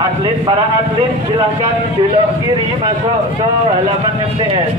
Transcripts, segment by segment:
atlet, para atlet silahkan belok kiri masuk ke halaman MTS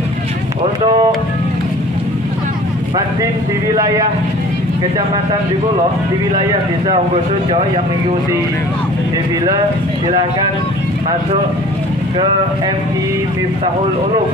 untuk Madin di wilayah Kecamatan Digulong di wilayah Desa Unggosojo yang mengikuti defile silahkan masuk ke MI Miftahul Ulum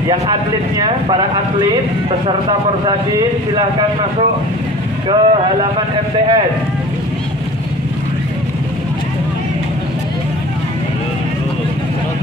yang atletnya, para atlet, peserta Porsadin silahkan masuk ke halaman MTS. Aku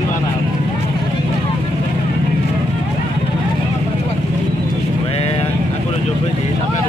udah coba sih sampai.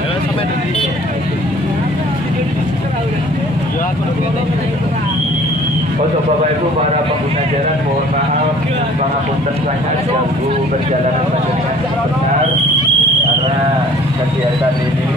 Ya sampai tadi. Ya aku udah. Untuk Bapak Ibu para pengguna jalan mohon maaf pangapunten sangat ganggu perjalanan panjenengan sebentar karena kegiatan ini.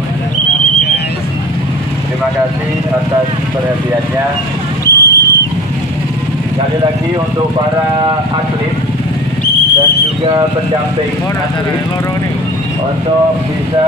Terima kasih atas perhatiannya. Sekali lagi untuk para atlet dan juga pendamping atlet untuk bisa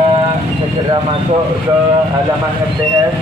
segera masuk ke halaman MTS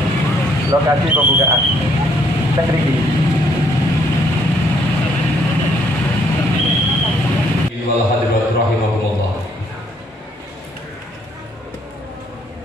lokasi pembukaan. Teknik wal hadirat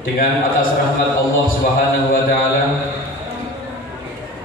Dengan atas rahmat Allah Subhanahu wa taala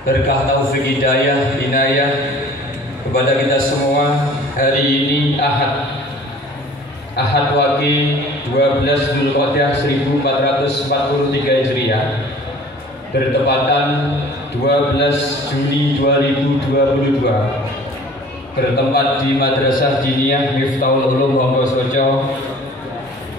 berkah taufik hidayah inayah kepada kita semua hari ini Ahad. Ahad Wage 12 Dzulqa'dah 1443 Hijriah. Bertepatan 12 Juli 2022 bertempat di Madrasah Diniyah Miftahul Ulum Wonosojo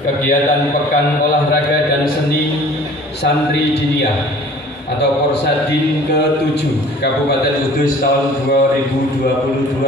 kegiatan pekan olahraga dan seni santri diniyah atau Porsadin ke-7 Kabupaten Kudus tahun 2022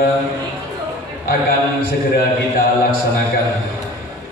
akan segera kita laksanakan.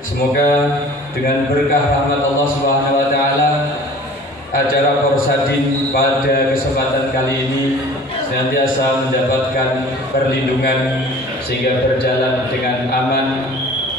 Semoga dengan berkah rahmat Allah Subhanahu wa taala acara Porsadin pada kesempatan kali ini senantiasa mendapatkan perlindungan sehingga berjalan dengan aman,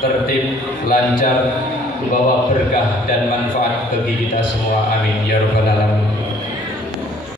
tertib, lancar, membawa berkah dan manfaat bagi kita semua. Amin ya rabbal alamin.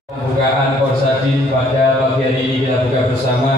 Pembukaan Porsadin pada pagi hari ini kita buka bersama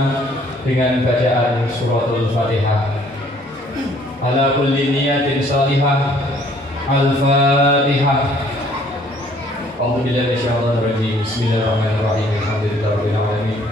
dengan bacaan suratul Fatihah. Ala kulli niyatin salihah. Al-Fatihah. أعوذ بالله من الشيطان الرجيم بسم الله الرحمن الرحيم الحمد لله رب العالمين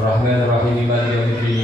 الرحمن الرحيم مالك يوم الدين إياك نعبد وإياك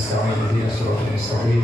نستعين اهدنا الصراط المستقيم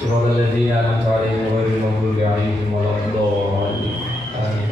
صراط الذين أنعمت عليهم غير المغضوب عليهم ولا الضالين آمين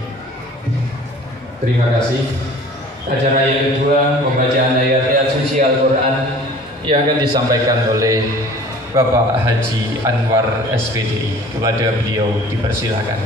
Terima kasih. Acara yang kedua pembacaan ayat-ayat suci Al-Quran yang akan disampaikan oleh Bapak Haji Anwar SPDI. Kepada beliau dipersilakan.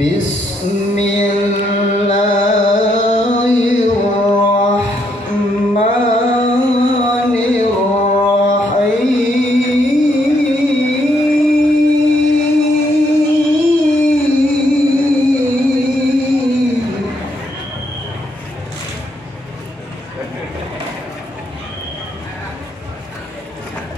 بسم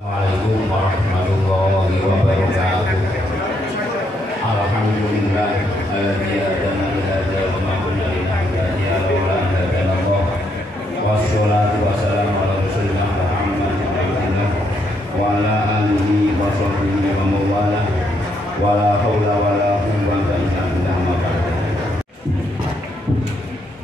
Assalamualaikum warahmatullahi wabarakatuh. Alhamdulillah li hadza wa ma kunna linahtadiya laula an Allah. Wassalatu wassalamu ala rasulina Muhammad wa ala alihi wa sahbihi wa mawala wa la haula wa la quwwata illa billah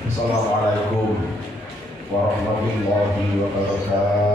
Assalamualaikum warahmatullahi wabarakatuh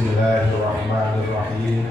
Bismillahirrahmanirrahim.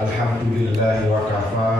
Alhamdulillahi wa kafa.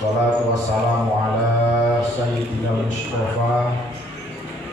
Salatu wassalamu ala Sayyidina Mustafa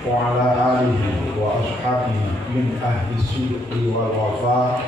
Wa ala alihi wa ashabihi min ahli sidqi wal wafa.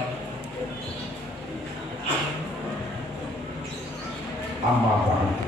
Amma ba'du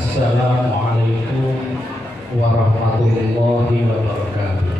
Assalamualaikum warahmatullahi wabarakatuh.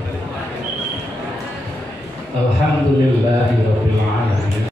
Alhamdulillahirabbil alamin.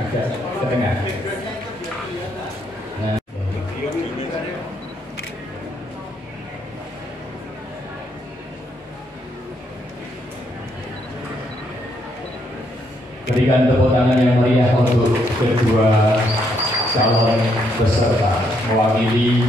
Agak ke tengah. Nah. Berikan tepuk tangan yang meriah untuk kedua calon peserta mewakili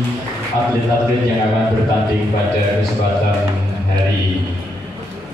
atlet-atlet yang akan bertanding pada kesempatan hari ini.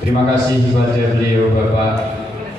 Terima kasih kepada beliau Bapak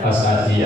Asadi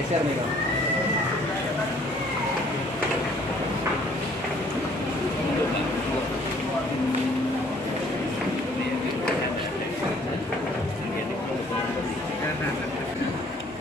Al-Tursi.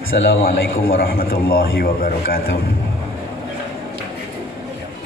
Assalamualaikum warahmatullahi wabarakatuh.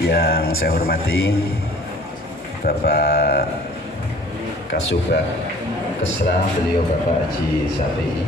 Yang saya hormati Bapak Kasubag Kesra, beliau Bapak Haji Safi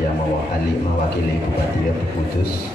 yang mewakili, Bupati Kudus,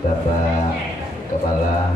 Bapak Kepala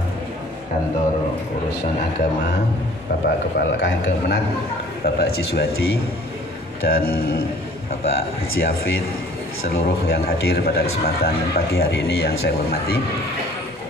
Kantor Urusan Agama, Bapak Kepala Kemenak, Bapak Haji Suwadi, dan Bapak Haji Hafid, seluruh yang hadir pada kesempatan pagi hari ini yang saya hormati.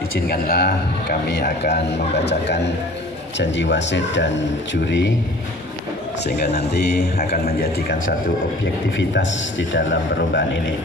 Izinkanlah kami akan membacakan janji wasit dan juri sehingga nanti akan menjadikan satu objektivitas di dalam perlombaan ini.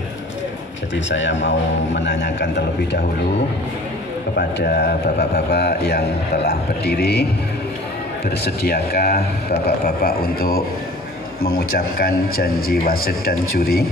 Jadi saya mau menanyakan terlebih dahulu kepada bapak-bapak yang telah berdiri bersediakah bapak-bapak untuk mengucapkan janji wasit dan juri?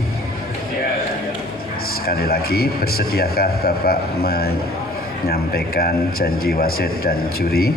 Sekali lagi, bersediakah Bapak menyampaikan janji wasit dan juri?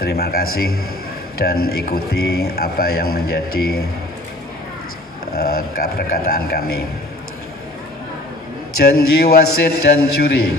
Terima kasih dan ikuti apa yang menjadi uh, perkataan kami. Janji wasit dan juri.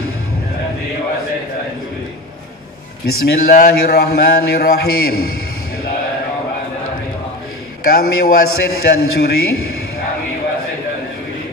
Bismillahirrahmanirrahim. Kami wasit dan juri.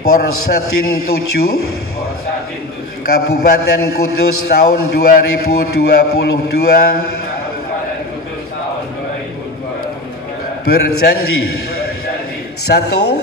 Porsetin 7 Kabupaten Kudus tahun 2022 berjanji. Satu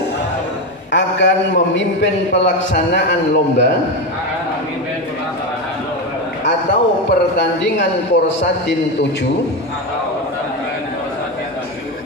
akan memimpin pelaksanaan lomba. Atau pertandingan Porsadin 7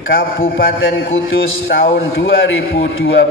Kabupaten Kudus tahun 2022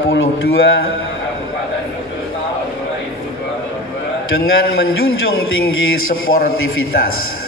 dengan menjunjung tinggi sportivitas.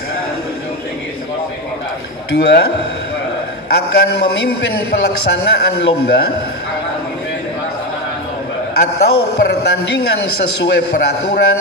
Dua, akan memimpin pelaksanaan lomba atau pertandingan sesuai peraturan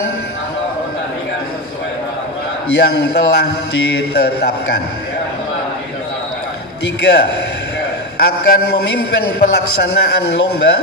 yang telah ditetapkan. Tiga, akan memimpin pelaksanaan lomba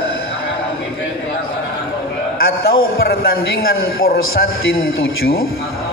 atau pertandingan Porsadin 7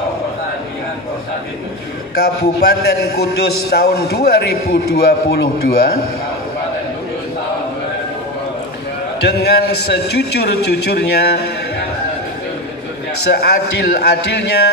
Kabupaten Kudus tahun 2022 dengan sejujur-jujurnya seadil-adilnya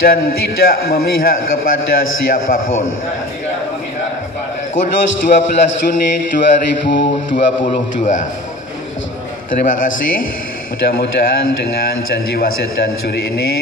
dan tidak memihak kepada siapa pun. Kudus 12 Juni 2022. Terima kasih. Mudah-mudahan dengan janji wasit dan juri ini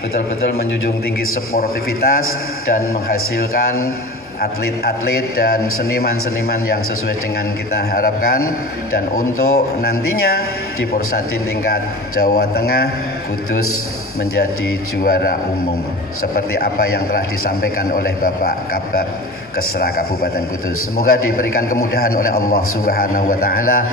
betul-betul menjunjung tinggi sportivitas dan menghasilkan atlet-atlet dan seniman-seniman yang sesuai dengan kita harapkan dan untuk nantinya di Porsadin tingkat Jawa Tengah Kudus menjadi juara umum seperti apa yang telah disampaikan oleh Bapak Kabak Kesra Kabupaten Kudus. Semoga diberikan kemudahan oleh Allah Subhanahu wa taala.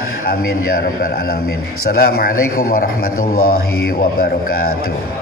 Amin ya rabbal alamin. Assalamualaikum warahmatullahi wabarakatuh.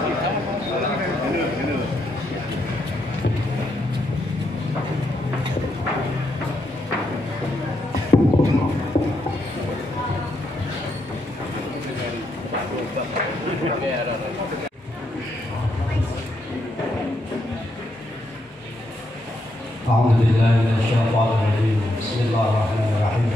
بالله من الشيطان الرجيم. بسم الله الرحمن الرحيم.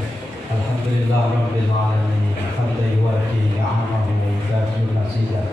الحمد لله رب العالمين. حمدا يوافي نعمه ويكافئ مزيدا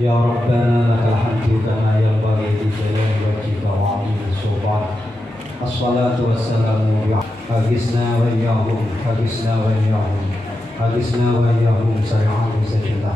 يا ربنا لك الحمد كما ينبغي لجلال وجهك وعظيم سلطانك الصلاة والسلام أغثنا وإياهم أغثنا وإياهم أغثنا وإياهم سريعا بسجدا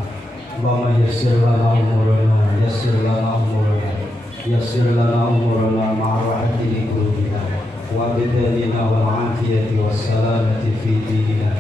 اللهم يسر لنا أمورنا يسر لنا أمورنا يسر لنا أمورنا مع راحة لقلوبنا وبداننا والعافية والسلامة في ديننا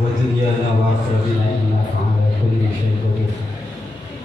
ودنيانا وآخرتنا إنك على كل شيء قدير.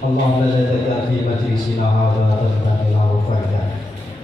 اللهم لا تدع في مجلسنا هذا ذنبا إلا غفرته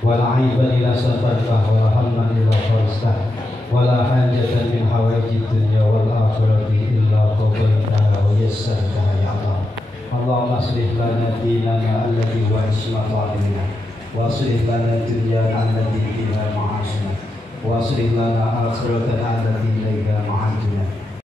ولا عيبا إلا سترته ولا هما إلا فرجته ولا حاجة من حوائج الدنيا والآخرة إلا قضيتها ويسرتها يا الله. اللهم اصلح لنا ديننا الذي هو عصمة أمرنا واصلح لنا دنيانا التي فيها معاشنا. واصلح لنا آخرتنا التي إليها معادنا